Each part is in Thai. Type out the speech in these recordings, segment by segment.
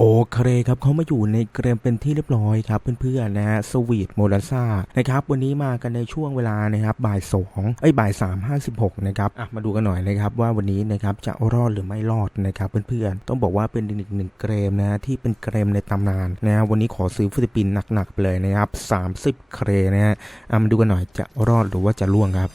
โอเคครับเขามาอยู่ในเกมเป็นที่เรียบร้อยครับเพื่อนๆนะฮะสวีทโมดัซ่านะครับวันนี้มากันในช่วงเวลานะครับบ่ายสองไอ้บ่ายสามห้าสิบหกนะครับอะมาดูกันหน่อยนะครับว่าวันนี้นะครับจะรอดหรือไม่รอดนะครับเพื่อนๆต้องบอกว่าเป็นอีกหนึ่งเกมนะที่เป็นเกมในตำนานนะฮะวันนี้ขอซื้อฟิลิปปินส์หนักๆไปเลยนะครับสามสิบเครนะฮะอะมาดูกันหน่อยจะรอดหรือว่าจะล่วงครับ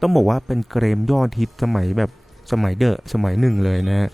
ต้องบอกว่าเป็นเกมยอดฮิตสมัยแบบ สมัยเดอะสมัยหนึ่งเลยนะฮะ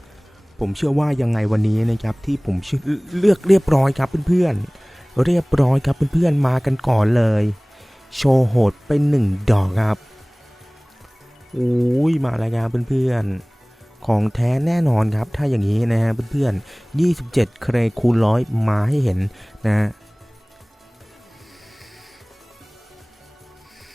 ผมเชื่อว่ายังไงวันนี้นะครับที่ผมเชื่อเลือกเรียบร้อยครับเพื่อนๆเรียบร้อยครับเพื่อนๆมากันก่อนเลย โชว์โหดเป็นหนึ่งดอกครับอุ้ยมาแล้วครับเพื่อนๆของแท้แน่นอนครับถ้าอย่างนี้นะฮะเพื่อนๆ27 เครคูณร้อยมาให้เห็นนะ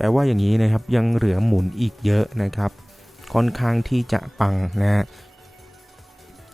แปลว่าอย่างนี้นะครับยังเหลือหมุนอีกเยอะนะครับ ค่อนข้างที่จะปังนะฮะ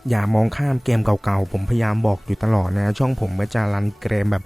อย่ามองข้ามเกมเก่าๆ ผมพยายามบอกอยู่ตลอดนะ ช่องผมก็จะรันเกมแบบ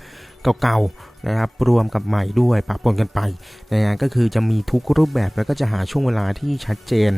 เก่าๆนะครับรวมกับใหม่ด้วยปะปนกันไปนะฮะก็คือจะมีทุกรูปแบบแล้วก็จะหาช่วงเวลาที่ชัดเจน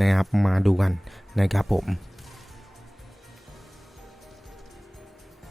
นะครับมาดูกันนะครับผม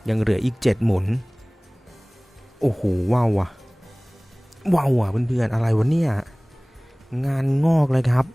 ยังเหลืออีก 7 หมุน โอ้โหว้าวว่ะ ว้าวอะเพื่อนๆอะไรวะเนี่ย งานงอกเลยครับ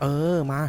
เออมา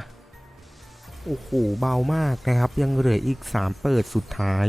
โอ้โหเบามากนะครับ ยังเหลืออีก 3 เปิดสุดท้าย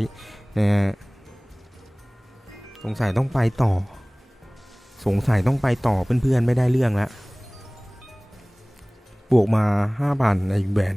นะฮะสงสัยต้องไปต่อ สงสัยต้องไปต่อเพื่อนๆไม่ได้เรื่องแล้วบวกมา5พันในแบน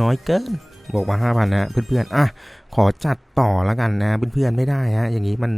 น้อยเกินบวกมา5,000นะเพื่อนๆอะขอจัดต่อแล้วกันนะเพื่อนๆไม่ได้ฮะอย่างนี้มัน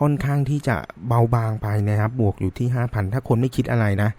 ค่อนข้างที่จะเบาบางไปนะครับ บวกอยู่ที่ 5,000 ถ้าคนไม่คิดอะไรนะ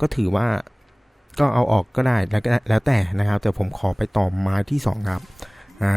ก็ถือว่าก็เอาออกก็ได้แล้วแล้วแต่นะครับ แต่ผมขอไปต่อไม้ที่ 2 ครับ อ่า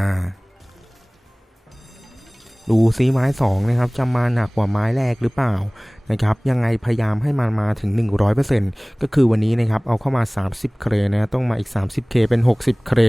ดูซีไม้ 2 นะครับ จะมาหนักกว่าไม้แรกหรือเปล่านะครับ ยังไงพยายามให้มันมาถึง 100%ก็คือวันนี้นะครับ เอาเข้ามา 30 เครนะต้องมาอีก 30 เคเป็น 60 เคร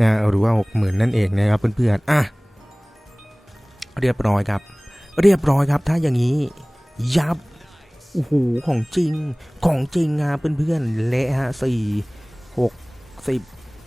นะหรือว่า 60,000 นั่นเองนะครับเพื่อนๆอะเรียบร้อยครับ เรียบร้อยครับ ถ้าอย่างนี้ยับโอ้โหของจริงของจริงครับเพื่อนๆเละฮะสี่หกสิบ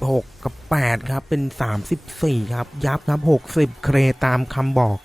หกกับแปดครับ เป็นสามสิบสี่ครับ ยับครับหกสิบเครตามคำบอก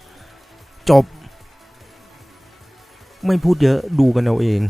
จบ ไม่พูดเยอะดูกันเอาเอง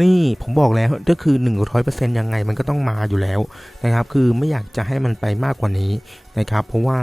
นี่ผมบอกแล้วก็คือ100%ยังไงมันก็ต้องมาอยู่แล้วนะครับ คือไม่อยากจะให้มันไปมากกว่านี้นะครับ เพราะว่า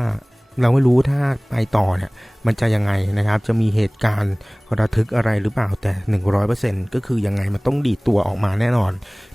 เราไม่รู้ถ้าไปต่อเนี่ยมันจะยังไงนะครับ จะมีเหตุการณ์ระทึกอะไรหรือเปล่าแต่ 100%ก็คือยังไงมันต้องดีดตัวออกมาแน่นอน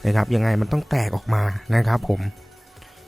นะครับ ยังไงมันต้องแตกออกมานะครับผม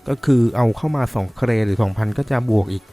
ก็คือเอาเข้ามา 2 เครหรือ 2,000 ก็จะบวกอีก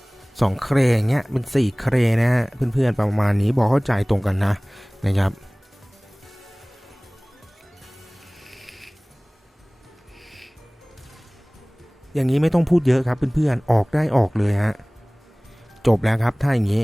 2 เครย่างเงี้ยเป็น 4 เครนะฮะเพื่อนๆประมาณนี้บอกเข้าใจตรงกันนะนะครับ อย่างนี้ไม่ต้องพูดเยอะครับเพื่อนๆ ออกได้ออกเลยฮะ จบแล้วครับถ้าอย่างนี้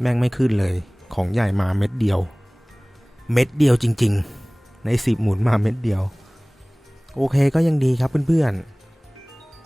แม่งไม่ขึ้นเลย ของใหญ่มาเม็ดเดียว เม็ดเดียวจริง ๆ ในสิบหมุนมาเม็ดเดียว โอเคก็ยังดีครับเพื่อน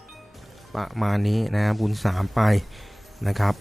ๆ ประมาณนี้นะบุญสามไปนะครับ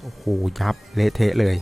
โอ้โหยับเละเทะเลย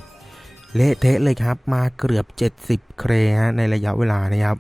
เละเทะเลยครับ มาเกือบ 70 เครฮะในระยะเวลานะครับ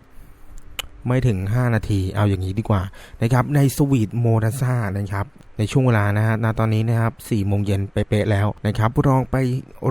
ไม่ถึง 5 นาที เอาอย่างนี้ดีกว่านะครับในสวีทโมนาซ่านะครับในช่วงเวลานะฮะณตอนนี้นะครับ4โมงเย็นเป๊ะแล้วนะครับลองไป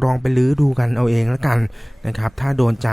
ลองไปลื้อดูกันเอาเองแล้วกันนะครับถ้าโดนใจ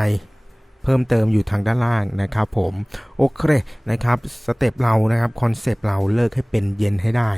เพิ่มเติมอยู่ทางด้านล่างนะครับผมโอเคนะครับสเต็ปเรานะครับคอนเซปต์เราเลิกให้เป็นเย็นให้ได้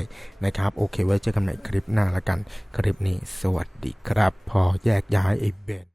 นะครับโอเคไว้เจอกันใหม่คลิปหน้าละกัน คลิปนี้สวัสดีครับ พอแยกย้ายไอเบน